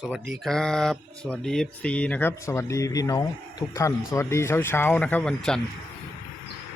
สวัสดีครับ สวัสดีเอฟซีนะครับ สวัสดีพี่น้องทุกท่าน สวัสดีเช้าเช้าๆนะครับ วันจันทร์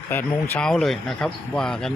แปดโมงเช้าเลยนะครับ ว่ากัน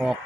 ออก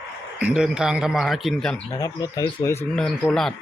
เดินทางทำมาหากินกันนะครับ รถไถสวยสูงเนินโคราช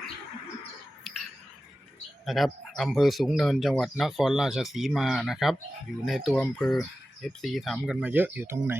นะครับอำเภอสูงเนินจังหวัดนครราชสีมานะครับ อยู่ในตัวอำเภอเอฟซีถามกันมาเยอะอยู่ตรงไหน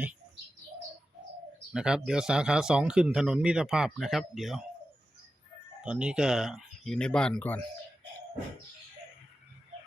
นะครับ เดี๋ยวสาขาสองขึ้นถนนมิตรภาพนะครับ เดี๋ยว ตอนนี้ก็อยู่ในบ้านก่อน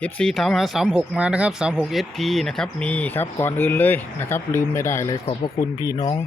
FC ถามหา 36 มานะครับ 36 SP นะครับ มีครับก่อนอื่นเลยนะครับ ลืมไม่ได้เลยขอบพระคุณพี่น้อง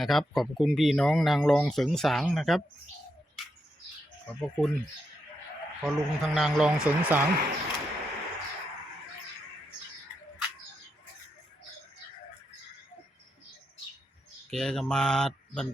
นะครับ ขอบพระคุณพี่น้องนางรองเสิงสางนะครับ ขอบพระคุณพอลุงทางนางรองเสิงสางแกก็มา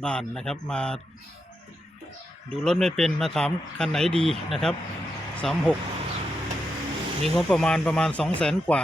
บ้านๆนะครับมา ดูรถไม่เป็นมาถามคันไหนดีนะครับสามหกมีงบประมาณประมาณสองแสนกว่า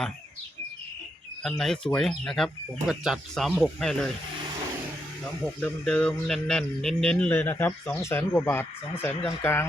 คันไหนสวยนะครับ ผมก็จัดสามหกให้เลยสามหกเดิมๆแน่นๆเน้นๆเลยนะครับสองแสนกว่าบาทสองแสนกลาง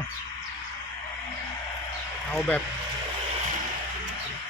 ๆ เอาแบบ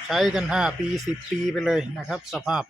ใช้กันห้าปีสิบปีไปเลยนะครับ สภาพ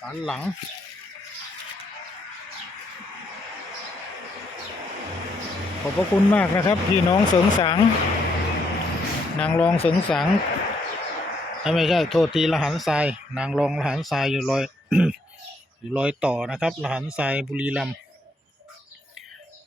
ฝานหลัง อบพระคุณมากนะครับพี่น้องเสริงสัง นางรองเสริงสังไม่ใช่โทษทีละหันทราย นางรองละหันทรายอยู่รอยอยู่รอยต่อนะครับละหันทรายบุรีรัมย์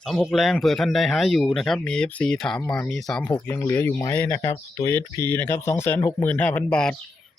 สามหกแรงเผื่อท่านใดหาอยู่นะครับ มีเอฟซีถามมามีสามหกยังเหลืออยู่ไหมนะครับ ตัวเอสพีนะครับสองแสนหกหมื่นห้าพันบาท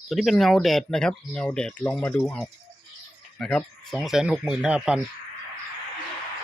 ตัวนี้เป็นเงาแดดนะครับ เงาแดดลองมาดูเอานะครับสองแสนหกหมื่นห้าพัน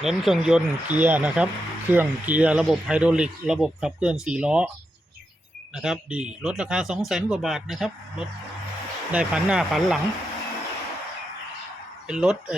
เน้นเครื่องยนต์เกียร์นะครับ เครื่องเกียร์ระบบไฮดรอลิก ระบบขับเคลื่อนสี่ล้อนะครับ ดีลดราคาสองแสนกว่าบาทนะครับรถได้ผันหน้าผันหลัง เป็นรถเอ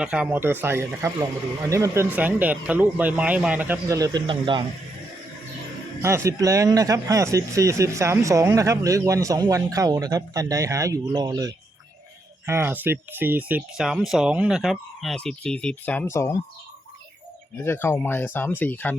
ราคามอเตอร์ไซค์นะครับลองมาดู อันนี้มันเป็นแสงแดดทะลุใบไม้มานะครับก็เลยเป็นด่างๆห้าสิบแรงนะครับห้าสิบสี่สิบสามสองนะครับหรือวันสองวันเข้านะครับท่านใดหาอยู่รอเลยห้าสิบสี่สิบสามสองนะครับห้าสิบสี่สิบสามสอง เดี๋ยวจะเข้าใหม่สามสี่คัน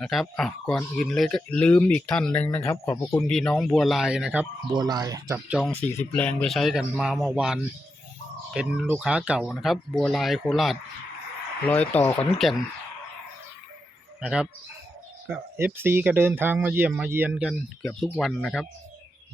นะครับอะก่อนอื่นเลยลืมอีกท่านหนึ่งนะครับ ขอบพระคุณพี่น้องบัวลายนะครับ บัวลายจับจองสี่สิบแรงไปใช้กันมาเมื่อวาน เป็นลูกค้าเก่านะครับ บัวลายโคราชรอยต่อขอนแก่นนะครับก็เอฟซีก็เดินทางมาเยี่ยมมาเยียนกันเกือบทุกวันนะครับ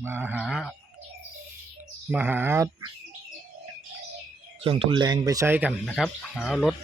มาหา มาหา เครื่องทุนแรงไปใช้กันนะครับ หารถ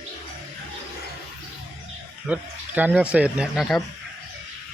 รถการเกษตรเนี่ยนะครับ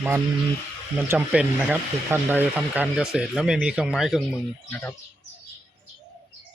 มันมันจำเป็นนะครับท่านใดทำการเกษตรแล้วไม่มีเครื่องไม้เครื่องมือนะครับ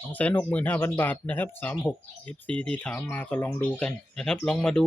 สองแสนหกหมื่นห้าพันบาทนะครับสามหกเอฟซีที่ถามมาก็ลองดูกันนะครับ ลองมาดู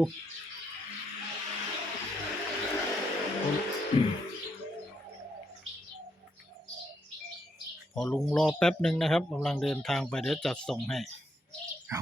พอลุงรอแป๊บหนึ่งนะครับกำลังเดินทางไปเดี๋ยวจัดส่งให้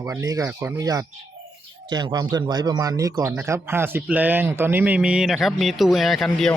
วันนี้ก็ขออนุญาตแจ้งความเคลื่อนไหวประมาณนี้ก่อนนะครับห้าสิบแรงตอนนี้ไม่มีนะครับ มีตู้แอร์คันเดียว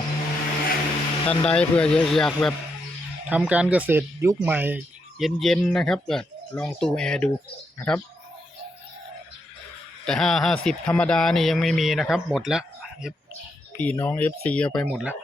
ท่านใดเผื่ออยากแบบทำการเกษตรยุคใหม่เย็นๆนะครับก็ลองตู้แอร์ดูนะครับ แต่ห้าห้าสิบธรรมดานี่ยังไม่มีนะครับ หมดแล้วพี่น้องเอฟซีเอาไปหมดแล้ว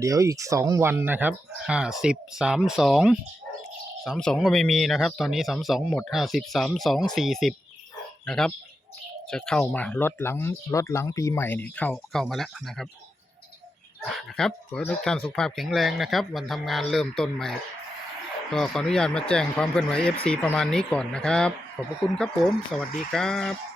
เดี๋ยวอีกสองวันนะครับห้าสิบสามสอง สามสองก็ไม่มีนะครับ ตอนนี้สามสองหมดห้าสิบสามสองสี่สิบนะครับ จะเข้ามารถหลังรถหลังปีใหม่เนี่ยเข้าเข้ามาแล้วนะครับนะครับขอให้ทุกท่านสุขภาพแข็งแรงนะครับ วันทำงานเริ่มต้นใหม่ ก็ขออนุญาตมาแจ้งความเคลื่อนไหว FC ประมาณนี้ก่อนนะครับ ขอบพระคุณครับผม สวัสดีครับ